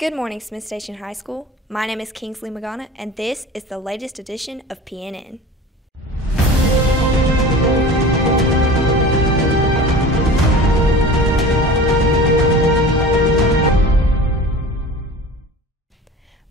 Good morning, Smiths Station High School. My name is Kingsley Magana, and this is the latest edition of PNN.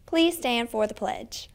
Please stand for the pledge.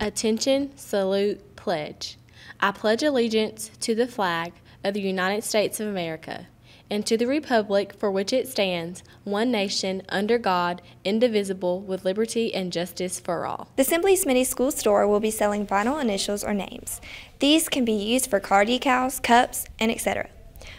Attention, salute, pledge. I pledge allegiance to the flag of the United States of America and to the republic for which it stands, one nation, under God, indivisible, with liberty and justice for all. The Simply Smitty School Store will be selling vinyl initials or names. These can be used for car decals, cups, and etc.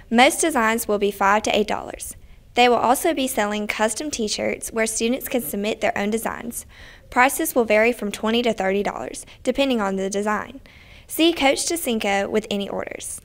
Most designs will be 5 to $8. They will also be selling custom t-shirts where students can submit their own designs. Prices will vary from 20 to $30, depending on the design. See Coach DeCinco with any orders.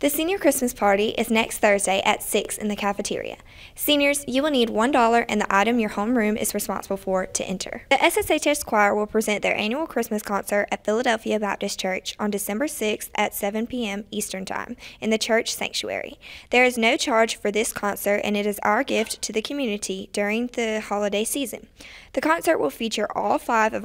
The senior Christmas party is next Thursday at 6 in the cafeteria. Seniors, you will need $1 and the item your homeroom is responsible for to enter. The SSHS Choir will present their annual Christmas concert at Philadelphia Baptist Church on December 6th at 7 p.m. Eastern Time in the church sanctuary. There is no charge for this concert and it is our gift to the community during the holiday season. The concert will feature all five of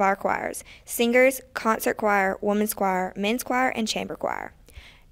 our choirs singers, concert choir, women's choir, men's choir, and chamber choir.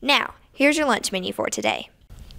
Now, Here's your lunch menu for today.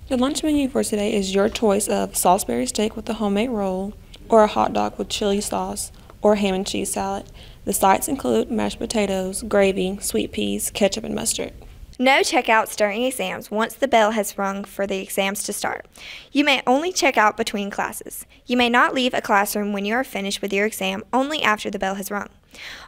The lunch menu for today is your choice of Salisbury steak with a homemade roll, or a hot dog with chili sauce, or ham and cheese salad. The sides include mashed potatoes, gravy, sweet peas, ketchup, and mustard. No checkouts during exams once the bell has rung for the exams to start. You may only check out between classes. You may not leave a classroom when you are finished with your exam only after the bell has rung.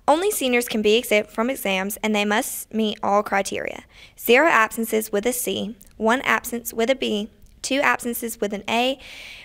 Only seniors can be exempt from exams and they must meet all criteria. Zero absences with a C, one absence with a B, two absences with an A,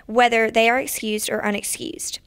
whether they are excused or unexcused.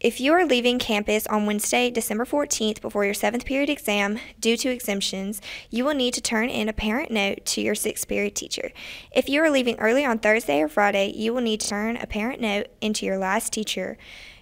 If you are leaving campus on Wednesday, December 14th before your 7th period exam due to exemptions, you will need to turn in a parent note to your 6th period teacher. If you are leaving early on Thursday or Friday, you will need to turn a parent note into your last teacher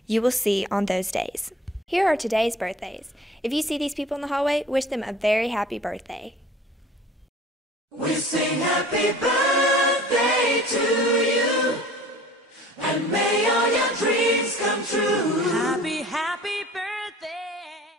you will see on those days. Here are today's birthdays. If you see these people in the hallway, wish them a very happy birthday. We sing happy birthday to you, and may all your dreams come true. Happy, happy birthday.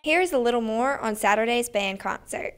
Here's a little more on Saturday's band concert.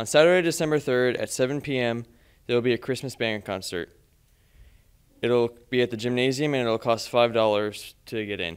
On Saturday, December 3rd at 7 p.m., there will be a Christmas band concert. It'll be at the gymnasium and it'll cost $5 to get in.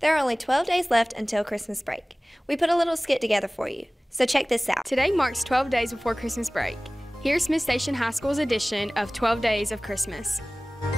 There are only 12 days left until Christmas break. We put a little skit together for you, so check this out. Today marks 12 days before Christmas break. Here's Smiths Station High School's edition of 12 Days of Christmas. On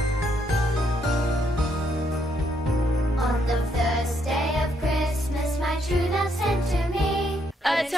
the first day of Christmas, my true love sent to me a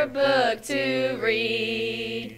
term paper book to read.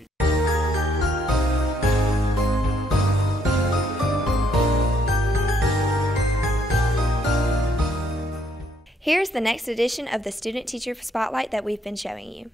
Here's the next edition of the Student Teacher Spotlight that we've been showing you.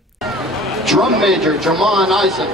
Drum Major Jamon Ison,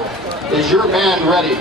is your band ready?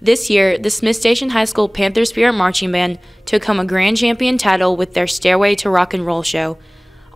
This year, the Smiths Station High School Panther Spirit Marching Band took home a grand champion title with their Stairway to Rock and Roll show.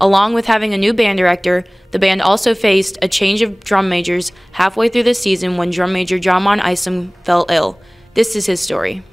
Along with having a new band director, the band also faced a change of drum majors halfway through the season when drum major Jamon Isom fell ill. This is his story.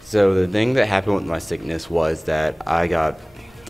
So the thing that happened with my sickness was that I got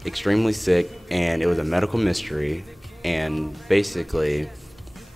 extremely sick and it was a medical mystery and basically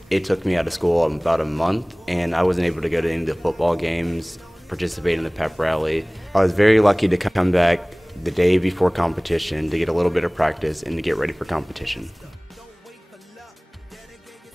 it took me out of school about a month and I wasn't able to go to any of the football games, participate in the pep rally. I was very lucky to come back the day before competition to get a little bit of practice and to get ready for competition.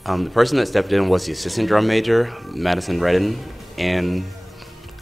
Um, the person that stepped in was the assistant drum major, Madison Redden, and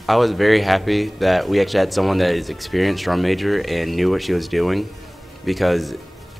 I was very happy that we actually had someone that is experienced drum major and knew what she was doing because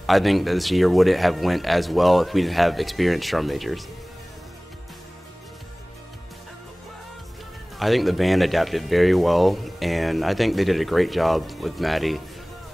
I think that this year wouldn't have went as well if we didn't have experienced drum majors. I think the band adapted very well and I think they did a great job with Maddie.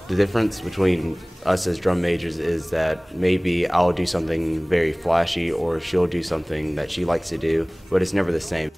The difference between us as drum majors is that maybe I'll do something very flashy or she'll do something that she likes to do, but it's never the same.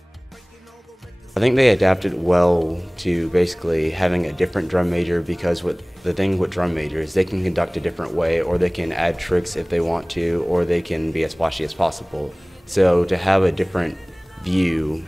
I think they adapted well to basically having a different drum major because with the thing with drum majors, they can conduct a different way or they can add tricks if they want to or they can be as flashy as possible. So to have a different view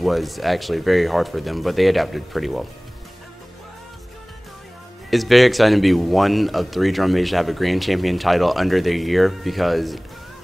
was actually very hard for them, but they adapted pretty well. It's very exciting to be one of three drum majors to have a grand champion title under their year because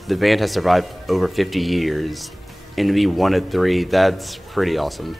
the band has survived over 50 years and to be one of three, that's pretty awesome.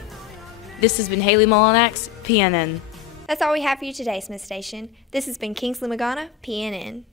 This has been Haley Molinax, PNN. That's all we have for you today, Smiths Station. This has been Kingsley Magana, PNN.